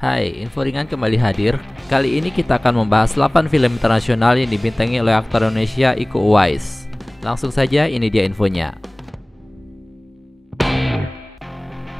Hai, info ringan kembali hadir. Kali ini kita akan membahas 8 film internasional yang dibintangi oleh aktor Indonesia Iko Uwais. Langsung saja, ini dia infonya.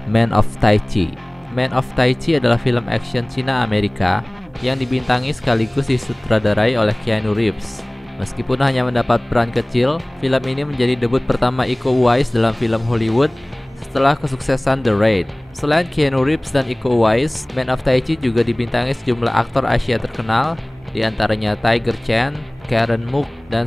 Man of Tai Chi Man of Tai Chi adalah film action Cina Amerika yang dibintangi sekaligus disutradarai oleh Keanu Reeves. Meskipun hanya mendapat peran kecil, film ini menjadi debut pertama Iko Uwais dalam film Hollywood setelah kesuksesan The Raid. Selain Keanu Reeves dan Iko Uwais, Man of Tai Chi juga dibintangi sejumlah aktor Asia terkenal, di antaranya Tiger Chen, Karen Mook, dan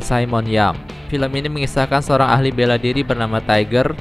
Simon Yam. Film ini mengisahkan seorang ahli bela diri bernama Tiger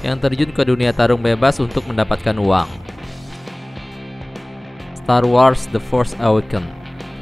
yang terjun ke dunia tarung bebas untuk mendapatkan uang. Star Wars The Force Awakens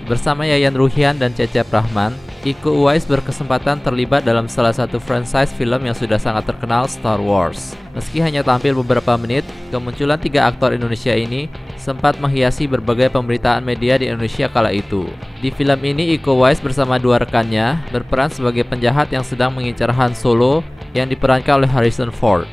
Bersama Yayan Ruhian dan Cecep Rahman, Iko Uwais berkesempatan terlibat dalam salah satu franchise film yang sudah sangat terkenal Star Wars. Meski hanya tampil beberapa menit, kemunculan tiga aktor Indonesia ini sempat menghiasi berbagai pemberitaan media di Indonesia kala itu. Di film ini Iko Uwais bersama dua rekannya berperan sebagai penjahat yang sedang mengincar Han Solo yang diperankan oleh Harrison Ford.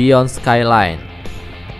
Beyond Skyline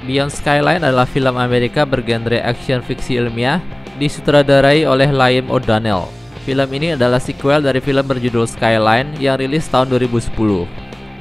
Beyond Skyline adalah film Amerika bergenre action fiksi ilmiah disutradarai oleh Liam O'Donnell. Film ini adalah sequel dari film berjudul Skyline yang rilis tahun 2010.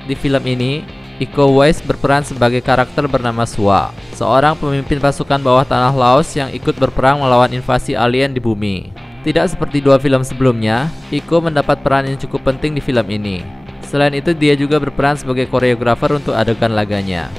Di film ini, Iko Uwais berperan sebagai karakter bernama Sua, seorang pemimpin pasukan bawah tanah Laos yang ikut berperang melawan invasi alien di bumi. Tidak seperti dua film sebelumnya, Iko mendapat peran yang cukup penting di film ini. Selain itu, dia juga berperan sebagai koreografer untuk adegan laganya.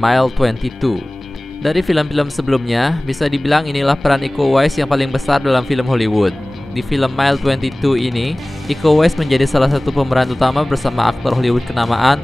Mile 22 Dari film-film sebelumnya, bisa dibilang inilah peran Iko Uwais yang paling besar dalam film Hollywood. Di film Mile 22 ini, Iko Uwais menjadi salah satu pemeran utama bersama aktor Hollywood kenamaan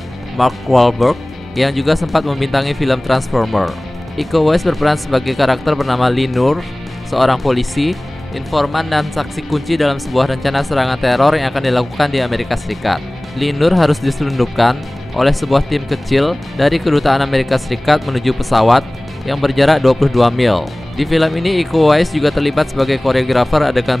Mark Wahlberg yang juga sempat membintangi film Transformer. Iko Uwais berperan sebagai karakter bernama Lee Nur, seorang polisi, informan dan saksi kunci dalam sebuah rencana serangan teror yang akan dilakukan di Amerika Serikat. Lee Nur harus diselundupkan oleh sebuah tim kecil dari kedutaan Amerika Serikat menuju pesawat yang berjarak 22 mil. Di film ini Iko Uwais juga terlibat sebagai koreografer adegan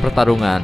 pertarungan.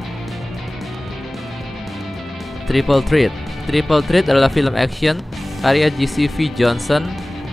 Triple Threat Triple Threat adalah film action karya GCV Johnson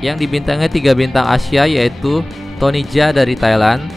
yang dibintangi tiga bintang Asia yaitu Tony Jaa dari Thailand,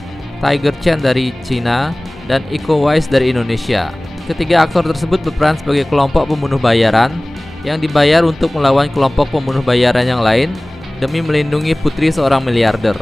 Tiger Chen dari China, dan Iko Uwais dari Indonesia. Ketiga aktor tersebut berperan sebagai kelompok pembunuh bayaran yang dibayar untuk melawan kelompok pembunuh bayaran yang lain demi melindungi putri seorang miliarder.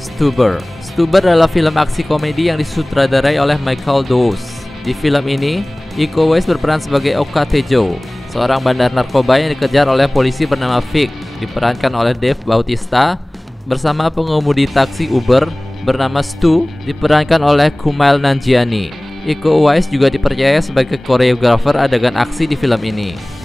Stuber Stuber adalah film aksi komedi yang disutradarai oleh Michael Dawes. Di film ini, Iko Uwais berperan sebagai Oka Tejo, seorang bandar narkoba yang dikejar oleh polisi bernama Vic, diperankan oleh Dave Bautista, bersama pengemudi taksi Uber bernama Stu, diperankan oleh Kumail Nanjiani. Iko Uwais juga dipercaya sebagai koreografer adegan aksi di film ini.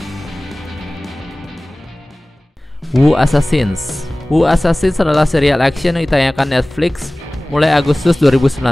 Wu Assassins Wu Assassins adalah serial action yang ditayangkan Netflix mulai Agustus 2019.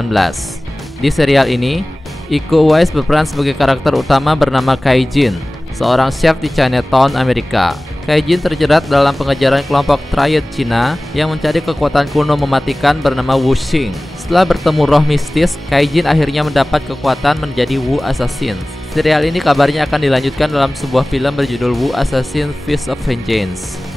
Di serial ini, Iko Uwais berperan sebagai karakter utama bernama Kaijin, seorang chef di Chinatown, Amerika. Kaijin terjerat dalam pengejaran kelompok Triad Cina yang mencari kekuatan kuno mematikan bernama Wu Xing. Setelah bertemu roh mistis, Kaijin akhirnya mendapat kekuatan menjadi Wu Assassin. Serial ini kabarnya akan dilanjutkan dalam sebuah film berjudul Wu Assassin Fist of Vengeance.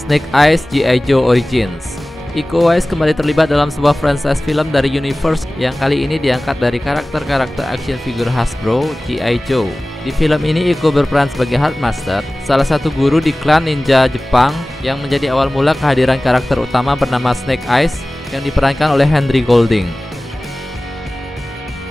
Snake Eyes G.I. Joe Origins Iko Uwais kembali terlibat dalam sebuah franchise film dari Universe yang kali ini diangkat dari karakter-karakter action figure Hasbro, G.I. Joe. Di film ini Iko berperan sebagai Headmaster, salah satu guru di klan ninja Jepang yang menjadi awal mula kehadiran karakter utama bernama Snake Eyes yang diperankan oleh Henry Golding.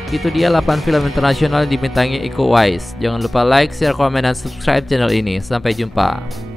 Itu dia 8 film internasional yang dibintangi Iko Uwais. Jangan lupa like, share, komen, dan subscribe channel ini. Sampai jumpa.